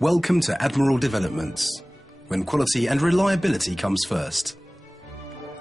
Welcome to Admiral Developments, when quality and reliability comes first.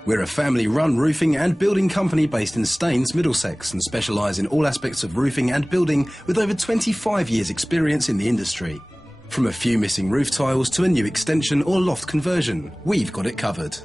We're a family run roofing and building company based in Staines, Middlesex, and specialise in all aspects of roofing and building with over 25 years' experience in the industry. From a few missing roof tiles to a new extension or loft conversion, we've got it covered.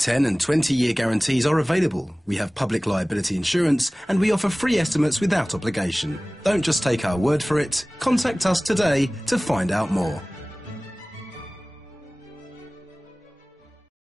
10 and 20 year guarantees are available. We have public liability insurance and we offer free estimates without obligation. Don't just take our word for it, contact us today to find out more.